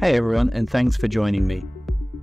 Hey everyone, and thanks for joining me.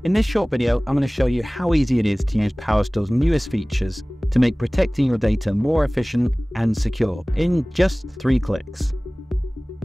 In this short video, I'm going to show you how easy it is to use PowerStore's newest features to make protecting your data more efficient and secure in just three clicks.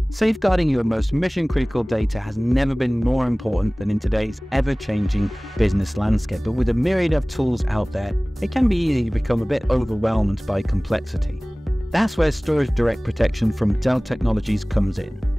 Safeguarding your most mission critical data has never been more important than in today's ever changing business landscape. But with a myriad of tools out there, it can be easy to become a bit overwhelmed by complexity. That's where Storage Direct Protection from Dell Technologies comes in.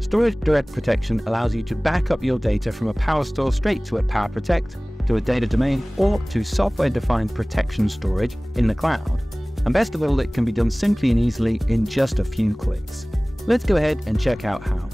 Storage Direct Protection allows you to back up your data from a PowerStore straight to a PowerProtect, to a Data Domain, or to software defined protection storage in the cloud. And best of all, it can be done simply and easily in just a few clicks. Let's go ahead and check out how.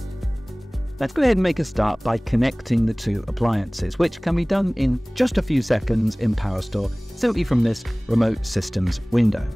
Let's go ahead and make a start by connecting the two appliances, which can be done in just a few seconds in PowerStore, simply from this Remote Systems window.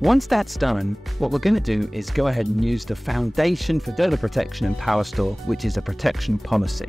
Once that's done, what we're going to do is go ahead and use the foundation for data protection in PowerStore, which is a protection policy.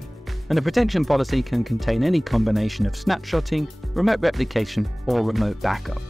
And a protection policy can contain any combination of snapshotting, remote replication, or remote backup.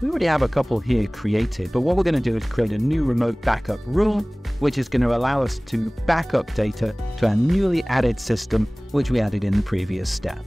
We already have a couple here created, but what we're going to do is create a new remote backup rule, which is going to allow us to backup data to our newly added system, which we added in the previous step.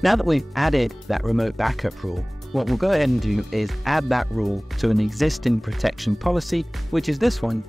Now that we've added that remote backup rule, what we'll go ahead and do is add that rule to an existing protection policy, which is this one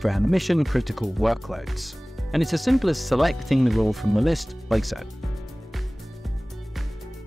for our mission critical workloads. And it's as simple as selecting the rule from the list like so.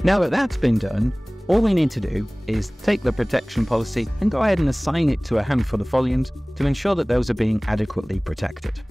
Now that that's been done, all we need to do is take the protection policy and go ahead and assign it to a handful of volumes to ensure that those are being adequately protected.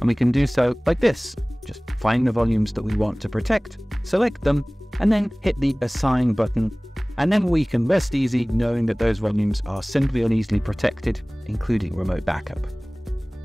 And we can do so like this. Just find the volumes that we want to protect, select them, and then hit the assign button. And then we can rest easy knowing that those volumes are simply and easily protected, including remote backup.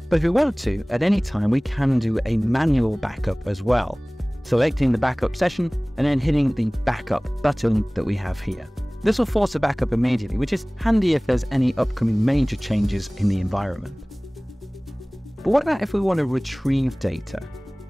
But if we want to, at any time, we can do a manual backup as well selecting the backup session and then hitting the backup button that we have here. This will force a backup immediately, which is handy if there's any upcoming major changes in the environment. But what about if we want to retrieve data?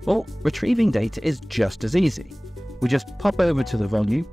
Well, retrieving data is just as easy. We just pop over to the volume,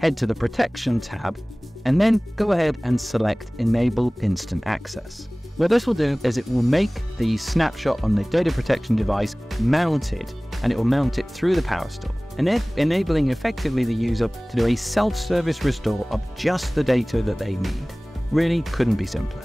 head to the Protection tab, and then go ahead and select Enable Instant Access. What this will do is it will make the snapshot on the data protection device mounted and it will mount it through the PowerStore, and enabling effectively the user to do a self-service restore of just the data that they need. Really couldn't be simpler.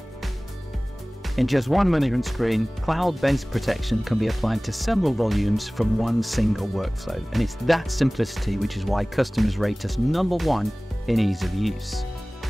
In just one management screen, cloud-based protection can be applied to several volumes from one single workflow, and it's that simplicity which is why customers rate us number one in ease of use.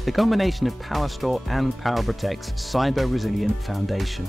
The combination of PowerStore and PowerProtect's cyber resilient foundation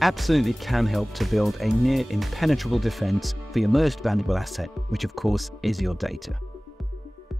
absolutely can help to build a near impenetrable defense for your most valuable asset, which of course is your data.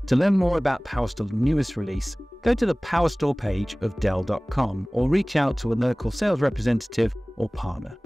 To learn more about PowerStore's newest release, go to the PowerStore page of Dell.com or reach out to a local sales representative or partner.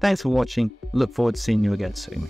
Thanks for watching. Look forward to seeing you again soon.